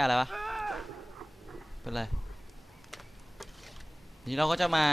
ยอะไรวะเป็นไรนี่เราก็จะมา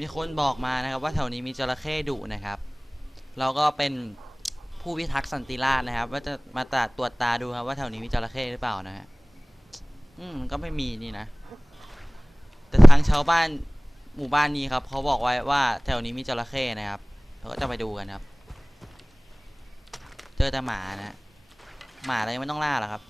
มีคนบอกมานะครับ ว่าแถวนี้มีจระเข้ดุนะครับ เราก็เป็นผู้พิทักษ์สันติราษนะครับ ว่าจะมาตรวจตรวจตาดูครับว่าแถวนี้มีจระเข้หรือเปล่านะฮะอืมก็ไม่มีนี่นะ แต่ทางชาวบ้านหมู่บ้านนี้ครับเขาบอกไว้ว่าแถวนี้มีจระเข้นะครับเราก็จะไปดูกันครับ เจอแต่หมานะหมาอะไรไม่ต้องล่าหรอครับ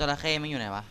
จระเข้ไม่งอยู่ไหนวะ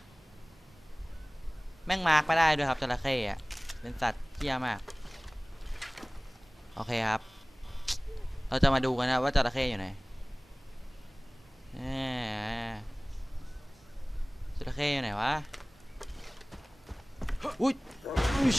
แม่งมาร์กไม่ได้ด้วยครับจระเข้อะเป็นสัตว์เที่ยมาก โอเคครับ เราจะมาดูกันนะว่าจระเข้อยู่ไหนแหมจระเข้อยู่ไหนวะ อุ้ยอุ้ย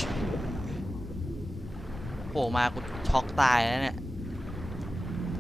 โผล่มากูช็อกตายแล้วเนี่ย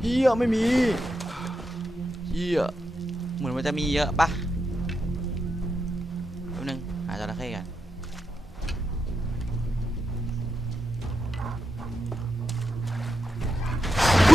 เฮียไม่มีเฮียเหมือนมันจะมีเยอะปะ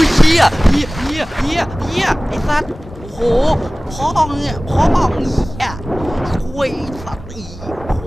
อุ้ยเฮียเฮียเฮียเฮียเฮียไอสัตว์โอ้โหพ่อเนี่ยพ่อเฮียคุยสัตว์อีโอ้โห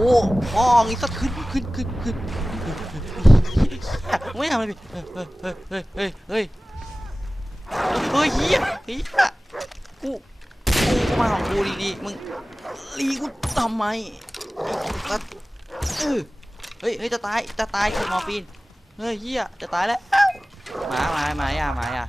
พ่อไอสัตว์ขึ้นขึ้นขึ้นขึ้นไม่ทำอะไรพี่เฮ้ยเฮ้ยเฮ้ยเฮ้ยเฮ้ยเฮ้ยเฮียเฮียกูกูมาของกูดีๆมึงรีกูทำไมไอ้สัตว์เออเฮ้ยเฮ้ยจะตายจะตายคือมอฟีนเฮ้ยเฮียจะตายแล้ว มาหมาหมาอย่าหมาอย่า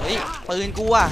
เฮ้ยปืนกูอะ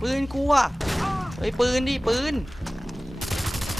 ปืนกูอะเฮ้ยปืนดิปืน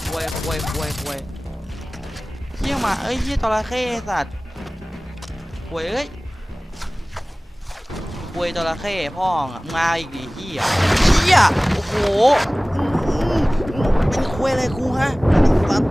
ควยควยควยควยเฮี้ยหมาเอ้ยเฮี้ยจระเข้ไอ้สัตว์ควยเอ้ยควยจระเข้พ่องอะมาอีกดิเฮี้ยเฮี้ยโอ้โหอื้อหือเป็นควยอะไรกูฮะไอ้สัตว์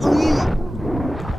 เอ้ย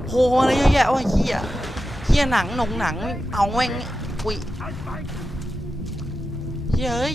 โหอะไรเยอะแยะวะเฮี้ย เฮี้ยหนังหนงหนังเอาแม่งคุยเฮ้ยเฮ้ย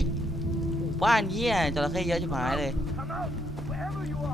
บ้านเฮียจระเข้เยอะชิบหายเลย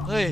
เฮ้ย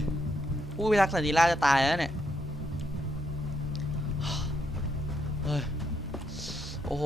ผู้พิทักษ์สันติราจะตายแล้วเนี่ยเฮ้ยโอ้โห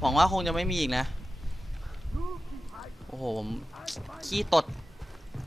หวังว่าคงจะไม่มีอีกนะโอ้โหผมขี้ตด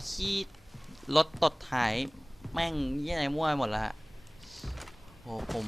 ขี้รถตดหายแม่งยี่อะไรมั่วไปหมดแล้วฮะ โอ้โหผม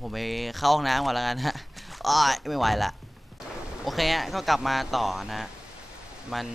ผมไปเข้าห้องน้ำก่อนแล้วกันฮะอ้ายไม่ไหวละ โอเคฮะก็กลับมาต่อนะ มัน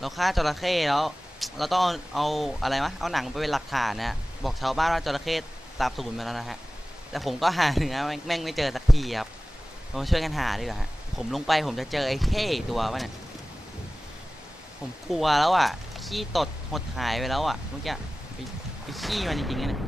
เราฆ่าจระเข้แล้ว เราต้องเอาเอาอะไรวะเอาหนังไปเป็นหลักฐานนะฮะบอกชาวบ้านว่าจระเข้ตามสูญมาแล้วนะฮะ แต่ผมก็หาเนื้อแม่งแม่งไม่เจอสักทีครับเรามาช่วยกันหาดีกว่าฮะ ผมลงไปผมจะเจอไอ้เข้ตัววะเนี่ย ผมกลัวแล้วอะ ขี้ตดหดหายไปแล้วอะเมื่อกี้ไปขี้มันจริงๆนะเนี่ย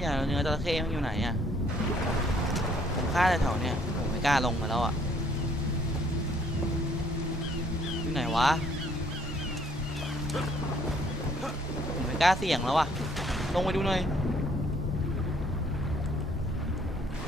หียเนื้อจระเข้มันอยู่ไหนอะผมฆ่าแถวเนี่ยผมไม่กล้าลงมาแล้วอะอยู่ไหนวะผมไม่กล้าเสี่ยงแล้วอะลงไปดูหน่อย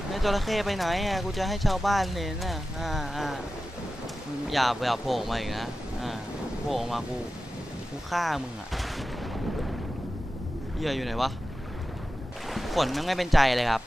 เนี่ยจระเข้ไปไหนอะกูจะให้ชาวบ้านเห็นน่ะอ่าอ่าอย่าอย่าโผล่มาอีกนะอ่าโผล่มากูกูฆ่ามึงอะเหี้ยอยู่ไหนวะ ฝนแม่งไม่เป็นใจเลยครับ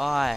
อ้อย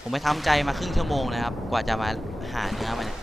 ผมไปทำใจมาครึ่งชั่วโมงนะครับ กว่าจะมาหาเนื้อมันเนี่ย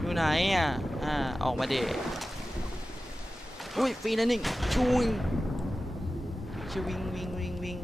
อยู่ไหนอะอ่าออกมาเดอุ้ยฟีนันนิ่งชูวิงชูวิงวิงวิงวิง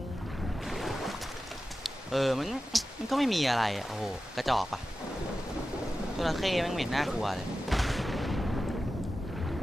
เออมันมันก็ไม่มีอะไรอะโอ้โหกระจอกปะจระเข้แม่งเหม็นน่ากลัวเลย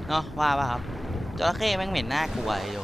เนาะว่าป่ะครับ จระเข้แม่งเหม็นน่ากลัวเลยโย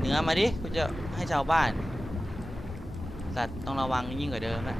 เนื้อมาดิกูจะให้ชาวบ้าน สัตว์ต้องระวังยิ่งกว่าเดิมนะ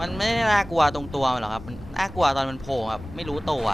มันไม่ได้น่ากลัวตรงตัวมันหรอกครับมันน่ากลัวตอนมันโผล่ครับไม่รู้ตัว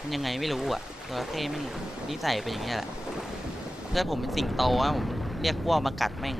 มันยังไงไม่รู้อะตัวเท่ไม่งนิสัยเป็นอย่างนี้แหละเพื่อนผมเป็นสิงโตนะผมเรียกพวกมากัดแม่ง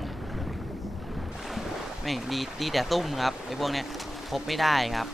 แม่งดีดีแต่ตุ้มครับไอ้พวกเนี้ยพบไม่ได้ครับ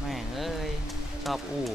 แม่งเอ้ ชอบอู้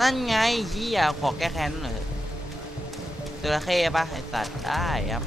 นั่นไงเฮียขอแก้แค้นหน่อยเถอะจระเข้ปะไอสัตว์ได้ครับ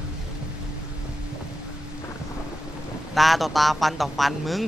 ตาต่อตาฟันต่อฟันมึง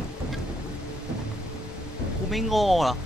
กูไม่โง่เหรอ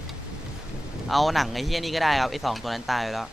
เอาหนังไอ้เฮียนี่ก็ได้ครับไอสองตัวนั้นตายไปแล้ว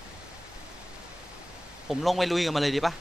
ผมลงไปลุยกับมันเลยดีปะ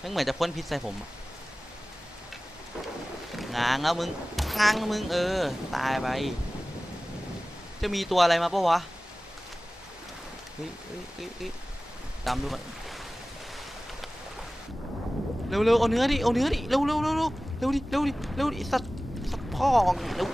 ม่งเหมือนจะพ่นพิษใส่ผมง้างแล้วมึง ง้างแล้วมึงเออ ตายไป จะมีตัวอะไรมาปะวะเฮ้ยเฮ้ยเฮ้ยเฮ้ยดำดูมันเร็วเร็วเอาเนื้อดิเอาเนื้อดิเร็วเร็วเร็วเร็วเร็วดิเร็วดิเร็วดิสัตว์สัตว์พ่องเร็ว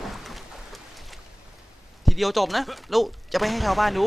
ทีเดียวจบนะเร็วจะไปให้ชาวบ้านดู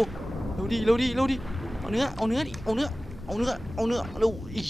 เร็วดิเร็วดิเร็วดิเอาเนื้อเอาเนื้อดิเอาเนื้อเอาเนื้อเอาเนื้อเร็วอี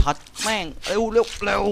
ชัดแม่งเร็วเร็วเร็ว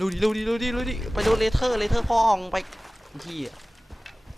เร็วดิเร็วดิเร็วดิเร็วดิไปโดนเลเทอร์เลเทอร์พ่องไปที่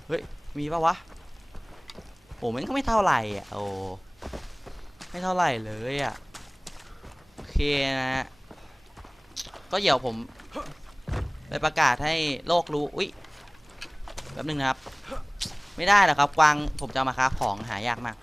เฮ้ยมีปะวะโอ้มันก็ไม่เท่าไหร่อะโอ้ไม่เท่าไหร่เลยอะโอเคนะฮะก็เดี๋ยวผมไปประกาศให้โลกรู้อุ๊ยแป๊บนึงนะครับ ไม่ได้หรอกครับกวางผมจะมาค้าของหายากมาก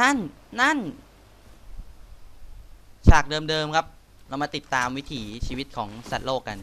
นั่นนั่นฉากเดิมๆครับ เรามาติดตามวิถีชีวิตของสัตว์โลกกัน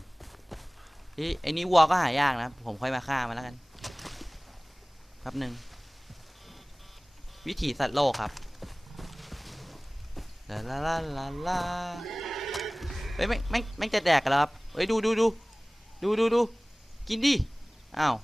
เฮ้ยไอ้นี่วัวก็หายากนะ ผมค่อยมาฆ่ามันแล้วกันแป๊บหนึ่งวิถีสัตว์โลกครับลาลาลาลาลาเฮ้ยไม่ไม่ไม่จะแดกกันแล้วครับเฮ้ยดูดูดูดูดูดูกินดิอ้าว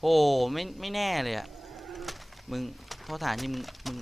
โอ้ไม่ไม่แน่เลยอะมึงโทษฐานที่มึงมึง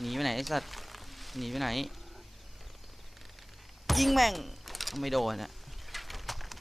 หนีไปไหนไอ้สัตว์หนีไปไหน ยิงแม่งไม่โดนอะ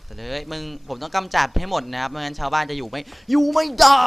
แต่เลยมึงผมต้องกำจัดให้หมดนะครับไม่งั้นชาวบ้านจะอยู่ไม่อยู่ไม่ได้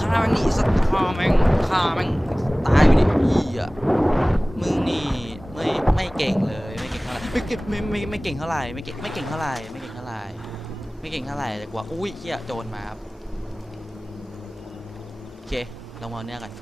ฆ่าแม่งหนีสักฆ่าแม่งฆ่าแม่งตายไปดิอีอะมึงนี่ไม่ไม่เก่งเลยไม่เก่งเท่าไหร่ไม่เก่งไม่ไม่ไม่เก่งเท่าไหร่ไม่เก่งไม่เก่งเท่าไหร่ไม่เก่งเท่าไหร่ไม่เก่งเท่าไหร่แต่กว่าอุ้ยเฮียโจรมาครับโอเคลองมาเอาเนี่ยกัน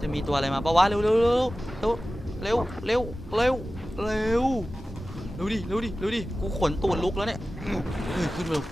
จะมีตัวอะไรมาปะวะเร็วเร็วเร็ว เร็วเร็วเร็วเร็วเร็วดิเร็วดิเร็วดิกูขนตูดลุกแล้วเนี่ยอือขึ้นเร็ว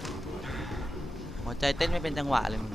หัวใจเต้นไม่เป็นจังหวะเลยมึง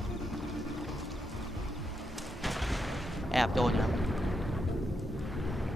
แอบโจรครับ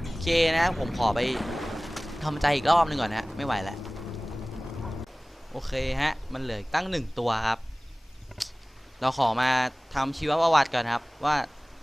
โอเคนะผมขอไปทำใจอีกรอบหนึงก่อนนะไม่ไหวแล้วโอเคฮะ มันเหลือตั้งหนึ่งตัวครับ เราขอมาทำชีวประวัติก่อนครับ ว่า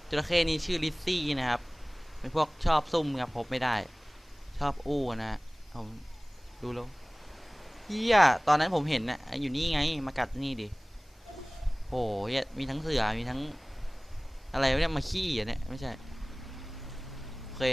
จระเข้นี้ชื่อลิซซี่นะครับ เป็นพวกชอบซุ่มครับพบไม่ได้ ชอบอู้นะผมดูแล้วเฮียตอนนั้นผมเห็นนะอยู่นี่ไงมากัดนี่ดิโอ้ยมีทั้งเสือมีทั้ง อะไรเนี่ยมาขี้อะเนี่ยไม่ใช่โอเค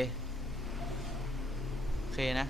โอเคนะ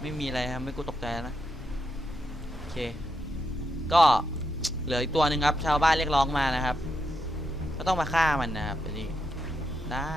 ไม่มีอะไรครับไม่กูตกใจนะโอเค ก็เหลืออีกตัวหนึ่งครับ ชาวบ้านเรียกร้องมานะครับ ก็ต้องมาฆ่ามันนะครับอันนี้ได้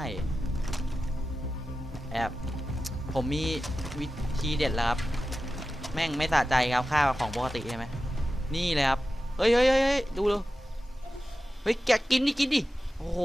แอบผมมีวิธีเด็ดแล้วครับ แม่งไม่สะใจครับค่าของปกติใช่ไหมนี่เลยครับเฮ้ยเฮ้ยเฮ้ยดูดูเฮ้ยแกกินดิกินดิโอ้โห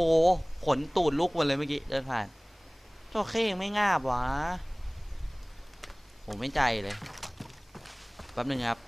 ขนตูดลุกหมดเลยเมื่อกี้เดินผ่านจระเข้งไม่งาบวะผมไม่ใจเลยแป๊บหนึงครับ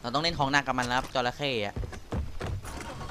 เราต้องเล่นของหนักกับมันแล้วครับจระเข้อะ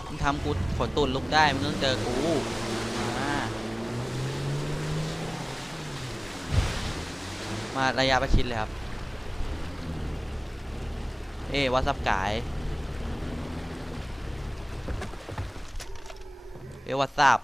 มึงทำกูขนตูดลุกได้มึงต้องเจอกูมา มาระยะประชิดเลยครับ เอ้วัสับกาย เอ้วัสับ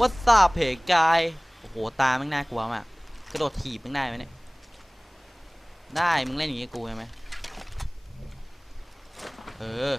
วัสับเพกกาย โอ้โห ตาม่งน่ากลัวมากกระโดดถีบม่งได้ไหมเนี่ย ได้ มึงเล่นอย่างงี้กูใช่ไหมเออ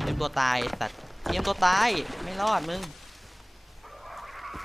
เตรียมตัวตายสัตว์เตรียมตัวตาย ไม่รอดมึง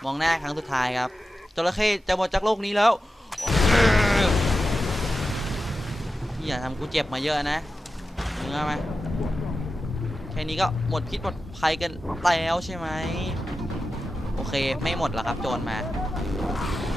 มองหน้าครั้งสุดท้ายครับจระเข้จะหมดจากโลกนี้แล้ว อย่าทำกูเจ็บมาเยอะนะมึงเอาไหมแค่นี้ก็หมดพิษหมดภัยกันแล้วใช่ไหมโอเคไม่หมดแล้วครับ โจรมา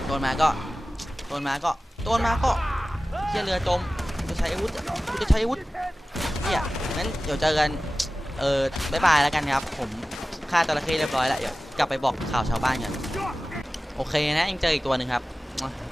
โจรมาก็ โจรมาก็ โจรมาก็เที่ยเรือจมจะใช้อาวุธกูจะใช้อาวุธเนี่ยงั้นเดี๋ยวเจอกันเออบายบายแล้วกันครับ ผมฆ่าจระเข้เรียบร้อยแล้วเดี๋ยวกลับไปบอกข่าวชาวบ้านกันโอเคนะยังเจออีกตัวหนึ่งครับ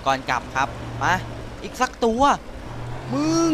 ก่อนกลับครับมาอีกสักตัว มึง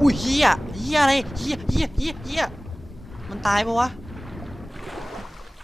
อุ้ยเฮียเฮียอะไรเฮียเฮียเฮียเฮียมันตายปะวะ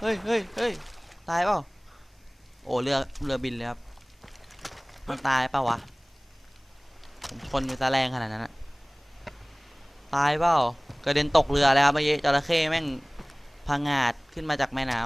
เฮ้ยเฮ้ยเฮ้ยตายเปล่า โอ้เรือเรือบินเลยครับ มันตายเปล่าวะ ผมชนมันตะแรงขนาดนั้นอะตายเปล่ากระเด็นตกเรือแล้วครับเมื่อกี้จระเข้แม่งพังงาดขึ้นมาจากแม่น้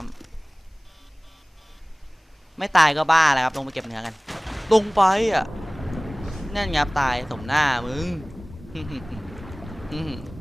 ำไม่ตายก็บ้าแล้วครับ ลงไปเก็บเนื้อกัน ลงไปอะ นั่นงับตายสมหน้ามึง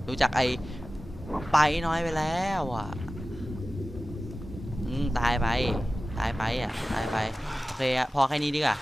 รู้จักไอ้ไปน้อยไปแล้วอะตายไป ตายไปอะ ตายไป โอเคอะพอแค่นี้ดีกว่า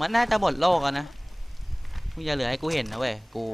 มันน่าจะหมดโลกแล้วนะมึงอย่าเหลือให้กูเห็นนะเว้ย กู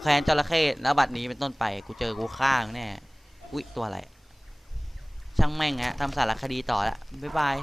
แคนจระเข้แล้วบัดนี้เป็นต้นไป กูเจอกูฆ่ามึงแน่ อุ๊ย ตัวอะไร ช่างแม่งฮะทำสารคดีต่อละบ๊ายบาย